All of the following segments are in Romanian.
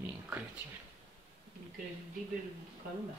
Incredibil. Incredibil ca lumea.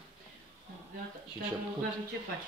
Gata, Și dar ce ce faci?